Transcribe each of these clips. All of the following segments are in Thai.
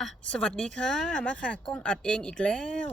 อะสวัสดีค่ะ มาค่ะ กล้องอัดเองอีกแล้ว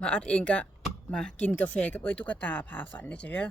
มาอัดเองก็มากินกาแฟกับเอ้ยตุ๊กตาพาฝันเนี่ยจะเด้อ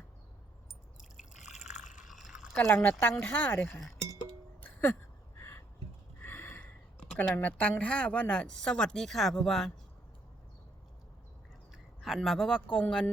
กำลังนะตั้งท่าเลยค่ะกำลังนะตั้งท่าว่านะสวัสดีค่ะเพราะว่าหันมาเพราะว่ากงอัน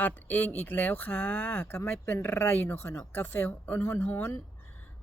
อัดเองอีกแล้วค่ะ ก็ไม่เป็นไรเนาะค่ะเนาะกาแฟร้อนๆ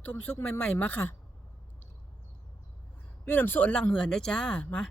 ต้มซุกใหม่ๆมาค่ะด้วยน้ำส้นลังเหือนได้จ้า มา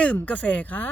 ดื่มกาแฟค่ะ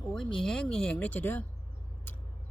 โอ้ย มีแห้งมีแห้งได้จ้ะเด้อ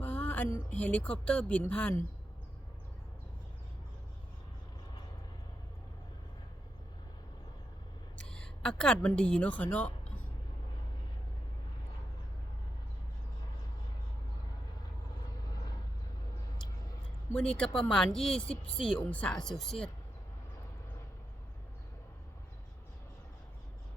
มาอันเฮลิคอปเตอร์บินผ่าน อากาศมันดีเนาะค่ะเนาะมื่อนี้ก็ประมาณ 24 องศาเซลเซียส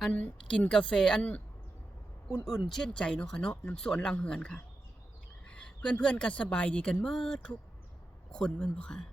อันกินกาแฟอันอุ่นๆเชื่นใจเนาะค่ะเนาะน้ำสวนลังเหือนค่ะ เพื่อนๆก็สบายดีกันเมื่อทุกคนมันบ่ค่ะ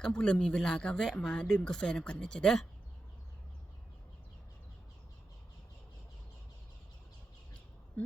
คำพูดเลยมีเวลาก็แวะมาดื่มกาแฟนำกันนะจ๊ะเด้อ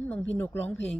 มบางพี่นกร้องเพลง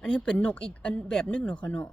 อันนี้เป็นนกอีกอันแบบนึงเนาะค่ะเนาะ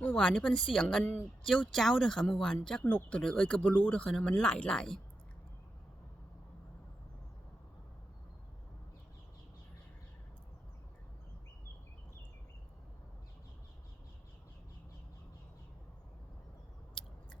เมื่อวานนี้เป็นเสียงกันเจ้าเจ้าเด้อค่ะเมื่อวานจักนกตัวเดียวเอ้ยก็บ่รู้เด้อค่ะเนะมันไหลายหล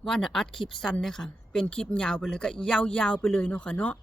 ว่าน่ะอัดคลิปสั้นเนี่ยค่ะ เป็นคลิปยาวไปเลยก็ยาวๆไปเลยเนาะค่ะเนาะ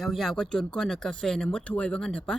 ยาวๆก็จนก้อนกาแฟนะมดถ้วยว่างั้นเถอะปะ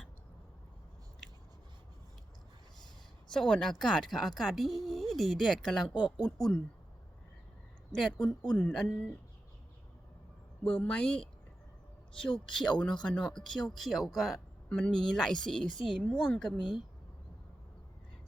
สะอ่อนอากาศค่ะ อากาศดีดีแดดกำลังออกอุ่นๆแดดอุ่นๆอันเบอร์ไม้เขียวเขียวเนาะค่ะเนาะเขียวเขียวก็มันมีหลายสีสีม่วงก็มี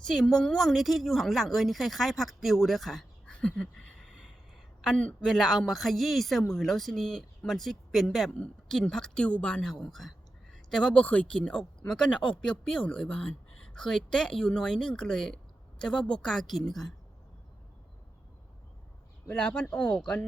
สีม่วงม่วงนี่ที่อยู่ข้างหลังเอ้ยนี่คล้ายๆผักติวเด้อค่ะ อันเวลาเอามาขยี้เสมือแล้วสินี้มันสิเป็นแบบกลิ่นผักติวบ้านเฮาค่ะ แต่ว่าบ่เคยกินออก มันก็น่ะออกเปรี้ยวๆเลยบ้าน เคยแตะอยู่น้อยนึงก็เลย แต่ว่าบกากินค่ะ เวลาพันออกอัน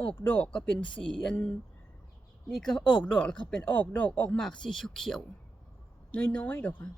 ออกดอกก็เป็นสีอัน นี่ก็ออกดอกแล้วค่ะเป็นออกดอกออกหมากสีเขียวๆน้อยๆดอกค่ะ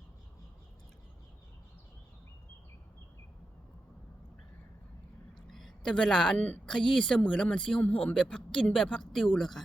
แต่เวลาอันขยี้เสมอแล้วมันสิหอมๆแบบพักกินแบบพักติวเลยค่ะ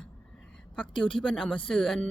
พักติวที่มันเอามาเสิร์อัน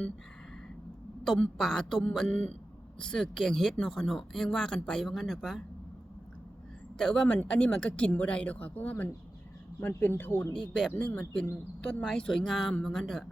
ต้มป่าต้มอัน เสื้อแกงเฮ็ดเนาะค่ะเนาะแห้งว่ากันไปว่างั้นนะปะแต่ว่ามันอันนี้มันก็กินบ่ได้ดอกค่ะเพราะว่ามันมันเป็นโทนอีกแบบนึงมันเป็นต้นไม้สวยงามว่างั้นเถอะ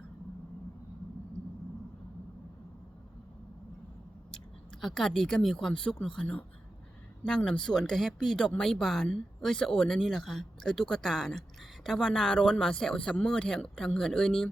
อากาศดีก็มีความสุขเนาะค่ะเนาะนั่งนำสวนก็แฮปปี้ดอกไม้บาน เอ้ยสะโอนอันนี้แหละค่ะเอ้ยตุ๊กตานะถ้าว่านาร้อนมาแซวซัมเมอร์แทงทางเหือนเอ้ยนี่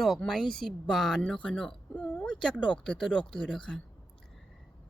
ดอกไม้สิบานเนาะค่ะเนาะโอ้ยจักดอกเตอตะดอกเตอเด้อค่ะ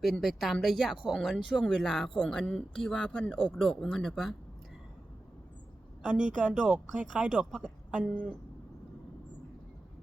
เป็นไปตามระยะของอันช่วงเวลาของอันที่ว่าพันออกดอกว่างั้นนะปะอันนี้ก็ดอกคล้ายๆ ดอกพักอัน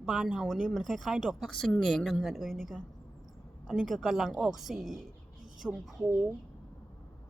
บานเฮานี่มันคล้ายๆ ดอกพักสงแงงดังเงินเอ้ยนี่ก็อันนี้ก็กำลังออกสีชมพู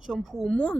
ชมพูม่วง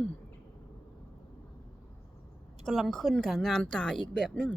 กำลังขึ้นค่ะงามตาอีกแบบหนึง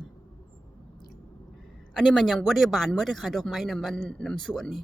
อันนี้มันยังบ่ได้บานเมื่อได้ค่ะดอกไม้นะมันน้ำสวนนี่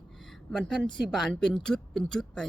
มันพันสิบานเป็นชุดเป็นชุดไป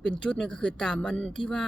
เป็นชุดนี่ก็คือตามวันที่ว่า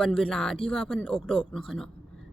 วันเวลาที่ว่าพันออกดอกเนาะค่ะเนาะ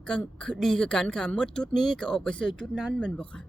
ก็คือดีคือกันค่ะเมื่อจุดนี้ก็ออกไปเซอจุดนั้นมันบอกค่ะ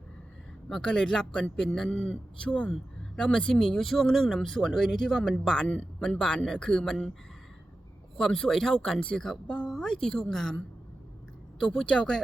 มันก็เลยรับกันเป็นนั้นช่วง แล้วมันสิมีอยู่ช่วงหนึงนำสวนเอ้ยนี่ที่ว่ามันบานมันบานนะคือมันความสวยเท่ากันสิครับว้ายที่โทงาม ตัวผู้เจ้าก็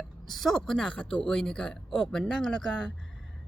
ชอบขนาดค่ะตัวเอ้ยนี่ก็ออกมานั่งแล้วก็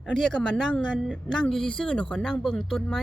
บางทีก็มานั่งกันนั่งอยู่ซื่อๆเนาะขอนั่งเบิ่งต้นไม้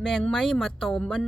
แมงไม้มาตอมมัน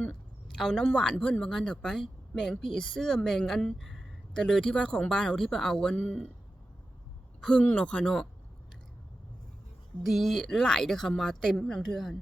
เอาน้ำหวานเพิ่นมางั้นเถอะไป แมงผีเสื้อแมงอันแต่เลยที่ว่าของบ้านเอาที่ไปเอาวันพึ่งเนาะค่ะเนาะดีหลายเด้อค่ะมาเต็มทั้งเทือน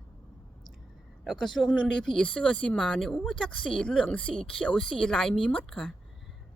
แล้วก็ช่วงหนึงที่ผีเสื้อสิมาเนี่ยโอ้จักสีเหลืองสีเขียวสีลายมีมดค่ะ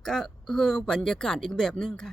ก็เออบรรยากาศอีกแบบนึงค่ะ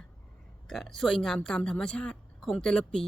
ก็สวยงามตามธรรมชาติของแต่ละปี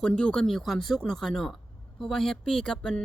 คนอยู่ก็มีความสุขเนาะค่ะเนาะเพราะว่าแฮปปี้กับมัน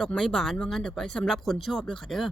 ดอกไม้บานว่างั้นเดี๋ยวไปสำหรับคนชอบเด้อค่ะเด้อ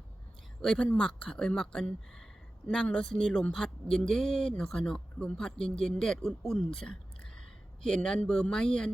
เอ้ยพันหมักค่ะ เอ้ยมักอันนั่งรถสนีลมพัดเย็นๆเนาะค่ะเนาะลมพัดเย็นๆแดดอุ่นๆจ้ะเห็นอันเบอร์ไม้อัน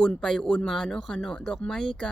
อนไปโอนมาเนาะค่ะเนาะดอกไม้ก็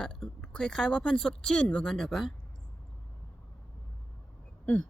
คล้ายๆว่าพันสดชื่นว่างั้นเด้อปะอืม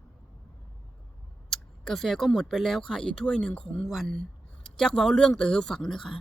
กาแฟก็หมดไปแล้วค่ะ อีกถ้วยหนึ่งของวันจักเว้าเรื่องเต๋อฝังนะคะ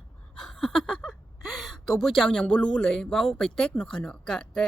ตัวผู้เจ้ายังบ่รู้เลย เว้าไปเต็กเนาะค่ะเนาะก็แต่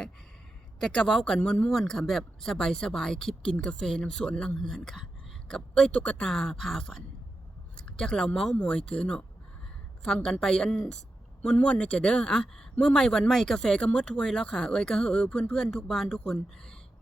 แต่ก็เว้ากันม่วนๆค่ะ แบบสบายๆคลิปกินกาแฟน้ำสวนลังเฮือนค่ะ กับเอ้ยตุ๊กตาพาฝันจักเราเมาหมอยเถอเนาะฟังกันไปอัน ม่วนๆนะจะเด้ออะเมื่อไม่วันไม่กาแฟก็มดถ้วยแล้วค่ะ เอ้ยก็เออเพื่อนๆทุกบ้านทุกคน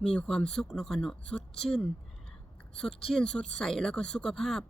มีความสุขเนาะค่ะเนาะสดชื่น สดชื่นสดใสแล้วก็สุขภาพ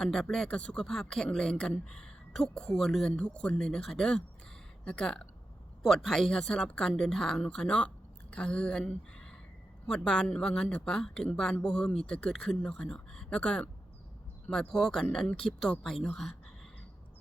อันดับแรกก็สุขภาพแข็งแรงกัน ทุกครัวเรือนทุกคนเลยนะคะเด้อแล้วก็ปลอดภัยค่ะสำหรับการเดินทางเนาะค่ะเนาะค่ะเฮือนฮอดบ้านว่างั้นเถอะปะถึงบ้านโบเฮอมีแต่เกิดขึ้นเนาะค่ะเนาะแล้วก็มาพอกันอันคลิปต่อไปเนาะค่ะ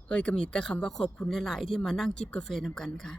เอ้ยก็มีแต่คำว่าขอบคุณหลายๆที่มานั่งจิบกาแฟนำกันค่ะ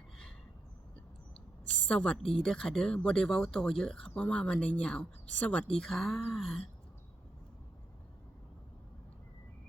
สวัสดีเด้อค่ะเด้อบ่ได้เว้าต่อเยอะค่ะเพราะว่ามันในยาว สวัสดีค่ะ